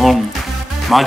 ngon má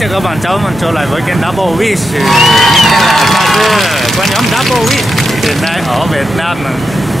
chào các bạn, chào mừng trở lại với kênh Double Wish. Mình tên là Kazu của nhóm Double Wish. Hiện nay ở Việt Nam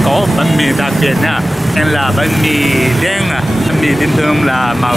có bánh mì đặc biệt nha. Nên là bánh mì đen, à. Bánh mì bình thường là màu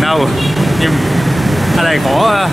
nâu. Nhưng ở đây có à,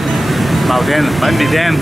màu đen, bánh mì đen.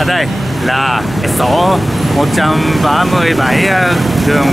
Ở đây là số 137 ờ, đường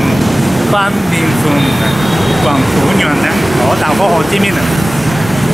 Phan Đình Phường Quảng Phú Nhuận ở thành phố Hồ Chí Minh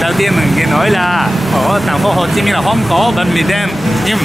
đầu tiên mình nghe nói là ở thành phố Hồ Chí Minh là không có bánh mì đêm, nhưng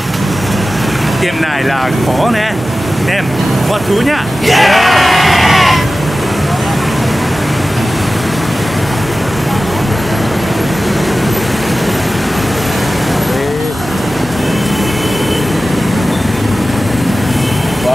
tiệm này là có nè. Đêm có thú nhá. Yeah!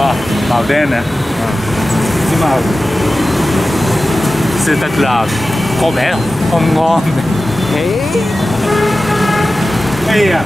Wow, màu đen nè nhưng mà sự thật là có vẻ không ngon đây à.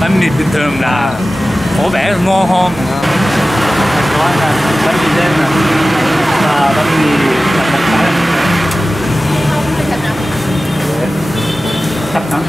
Bánh mì bình thường là có vẻ ngon hơn. Có là bánh mì đen nè và bánh mì thấp nóng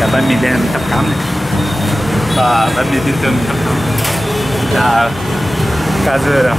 là bánh mì đen thấp cắm này và bánh mì bình thường thấp cắm là 가즈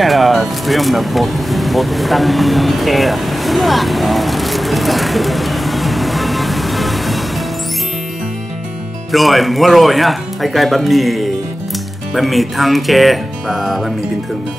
cái này là sử dụng là bột bột tăng tre à? Đúng rồi ạ. rồi mua rồi nhá. Hai cái bánh mì bánh mì thang tre và bánh mì bình thường nữa.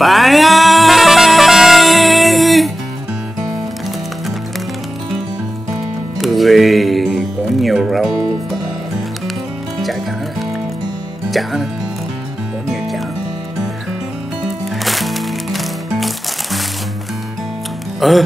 Bye Ui, có nhiều rau và chả cá chả nữa ơ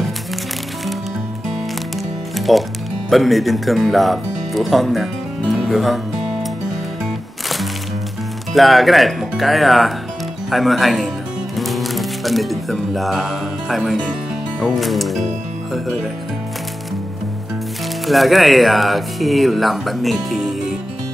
ồ bánh mì bình thường là bữa hơn nè bữa hơn là cái này một cái uh, 22 nghìn bánh mì bình thường là 20 nghìn Ồ, hơi hơi rẻ là cái này à, khi làm bánh mì thì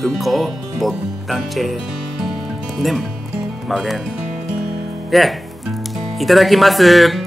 cũng có bột đan tre nem màu đen yeah いただきます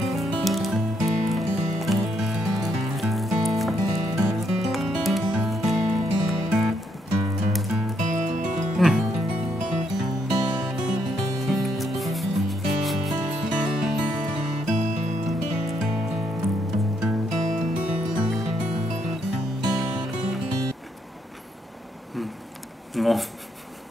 Ngon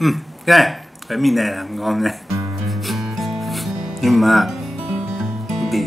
ừ cái này bánh mì này là ngon này nhưng mà vì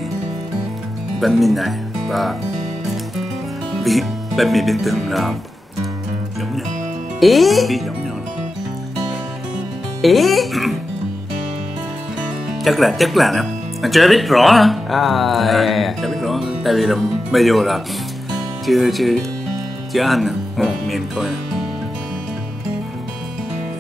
bánh mì này và vì bánh mì bình thường là giống nhau. Ý, vị giống nhau lắm. ý? Chắc là chắc là nó mà chưa biết rõ nữa. À, À, yeah, yeah. chưa biết rõ. Tại vì là bây giờ là chưa chưa chưa ăn nè miền nè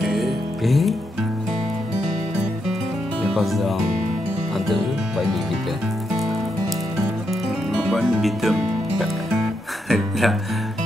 Thế. Ý Để con dòng ăn thử bánh mì bình thường mà vẫn bình thường. Là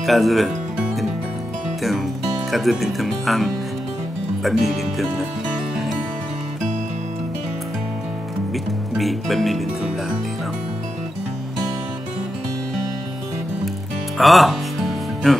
cá dưa bình thường dưa bình thường ăn. Bánh mì bình thường nữa biết bị bánh mì bình thường là thế nào? À! Ừ,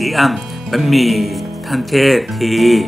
chỉ ăn bánh mì than tre thì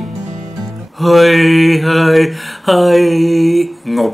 hơi hơi hơi ngọt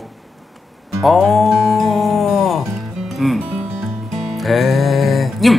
Ồ. Ừ. Thế. Nhưng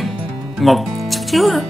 một chút xíu nữa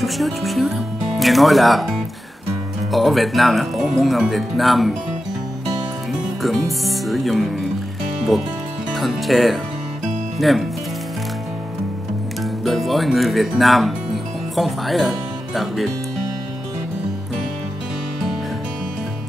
chút xíu chút xíu nữa nghe nói là ở Việt Nam nữa ở món ăn Việt Nam cũng, sử dụng bột than tre nem đối với người Việt Nam không phải là đặc biệt.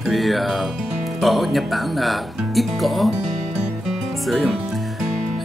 Tại vì ờ, ở Nhật Bản là ít có sử dụng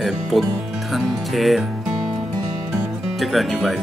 ờ, bột thanh tre chắc là như vậy.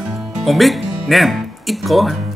Không biết Nam ít có hả?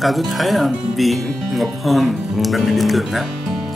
Cả tôi thấy là vị ngọt hơn bánh mì bình thường á.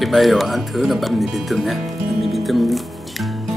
Thì bây giờ ăn thử là bánh mì bình thường nhé. Bánh mì bình thường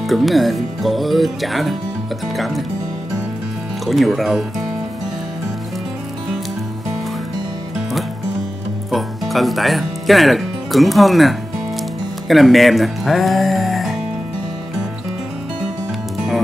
cứng nè, có chả nè, có thập cám nè. Có nhiều rau. Ồ, cả tôi thấy à. Cái này là cứng hơn nè. Cái này mềm nè. À. Ờ.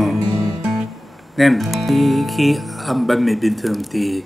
Nên khi, khi ăn bánh mì bình thường thì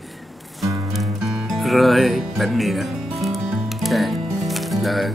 rơi. Bánh mì nè. Cái này là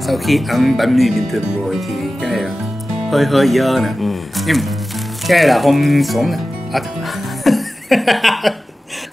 sau khi ăn bánh mì bình thường rồi thì cái này hơi hơi dơ nè. Ừ. nhưng cái này là không sống nè. À,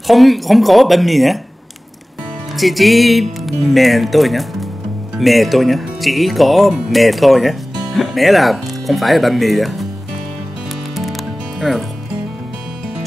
không không có bánh mì nữa chỉ chỉ mè thôi nhá mè thôi nhá chỉ có mè thôi nhá mè là không phải là bánh mì nữa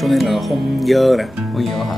cho nên là không dơ nè. Ôi dồi hả?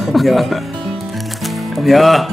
không nhớ không nhớ.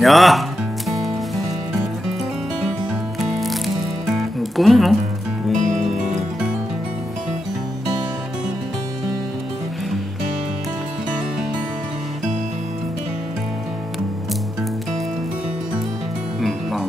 Nhớ. Cúng không Ừ. ừ ngon.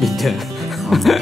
Bình thường. tại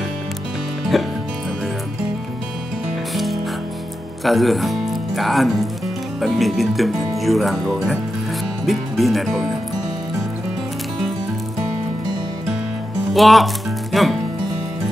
vì ờ, ca dưa đã ăn bánh mì bình thường nhiều lần rồi đấy vị này rồi đấy wow nhưng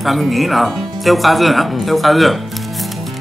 ca mình nghĩ là theo ca dưa hả? Ừ. theo ca dưa.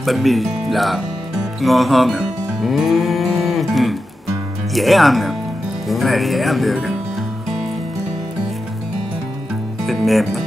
Bánh mì là ngon hơn nè. Ừ. ừ. dễ ăn nè. Cái này dễ ăn được nè. Thịt mềm đó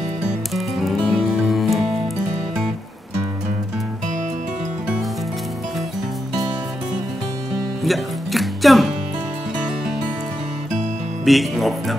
Bị ngọt nè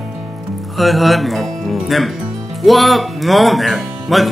hơi hơi ngọt Ừ. nem wow ngon nè Ừ.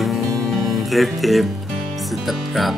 thêm thêm sự tập ra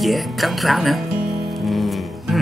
dễ cắn ráo nè Ừ. ừ.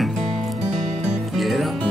dễ đó Ừ.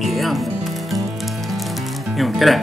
dễ ăn nhưng mà cái này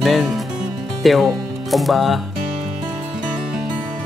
Nên theo ông ba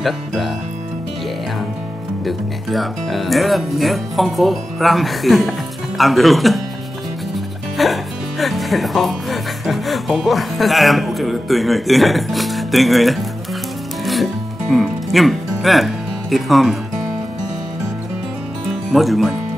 rất là được nè. dạ. Ờ. nếu nếu không có răng thì ăn được. Nó không có à, em ok tùy người tùy người tùy người đấy ừ. nhưng cái này ít hơn mới chịu mình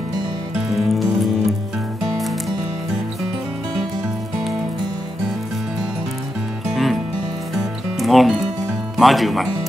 ngon. Má chịu mặn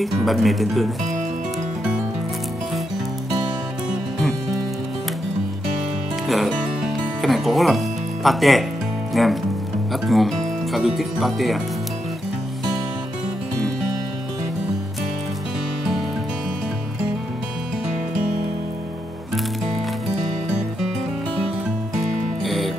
thích cứng bánh mì bình thường đấy ừ. Cái này có là pate. Nè, rất ngon. Khá tôi thích pate à?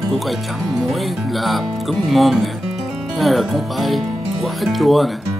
Củ cải trắng muối là cũng ngon nè. Hay là không phải quá chua nè.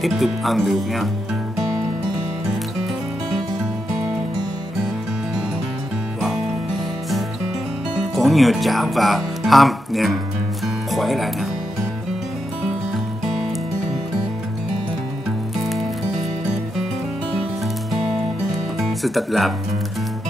Tiếp tục ăn được nha. Wow. có nhiều chả và ham nên khỏe lại nha. Sự thật là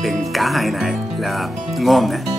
bên cá hai này là ngon nè.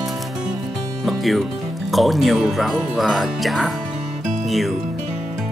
Mặc dù có nhiều rau và chả nhiều,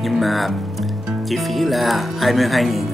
nhưng mà chi phí là 22 nghìn.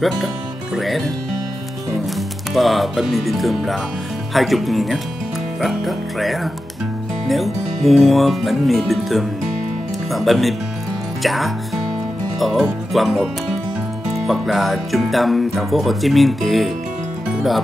Rất rất rẻ nữa ừ. và bánh mì bình thường là 20 nghìn nhé rất rất rẻ nếu mua bánh mì bình thường và bánh mì chả ở quận một hoặc là trung tâm thành phố Hồ Chí Minh thì cũng là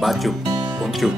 ba chục, bốn chục.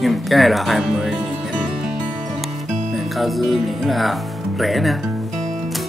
Nhưng cái này là 20 nghìn nhé ừ, nên Cao nghĩ là rẻ nè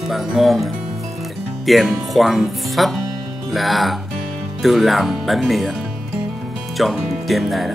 và ngon nè tiệm Hoàng Pháp là tự làm bánh mì trong tiệm này đó.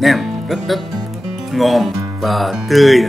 Nên rất rất ngon và tươi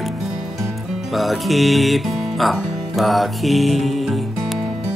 và khi à và khi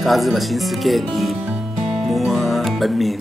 Kazu và Shinsuke đi mua bánh mì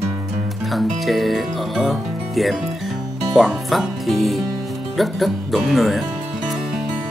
thang chế ở tiệm Hoàng Pháp thì rất rất đông người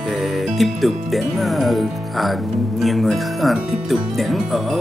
để tiếp tục đến ờ, à, nhiều người khác à, tiếp tục đến ở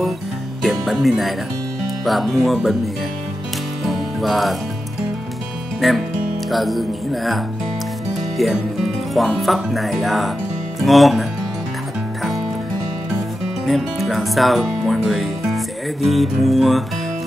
tiệm bánh mì này đó và mua bánh mì này. Ờ, và nem dự nghĩ là tiệm Hoàng Pháp này là ngon nè thật thật. Nên lần sau mọi người sẽ đi mua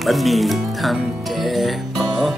bánh mì thăng để ở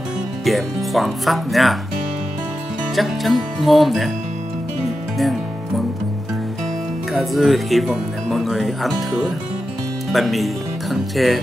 tiệm Hoàng Pháp nha. Chắc chắn ngon nè. Nên Kazu hy vọng là mọi người ăn thử. Bánh mì thân tre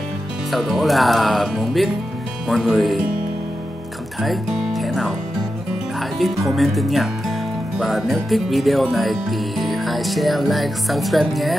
sau đó là muốn biết mọi người cảm thấy thế nào? Hãy viết comment nha và nếu thích video này thì hãy share, like, subscribe nhé.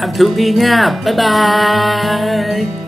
Ăn thử đi nha. Bye bye.